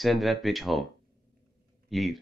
Send that bitch home. Yeet.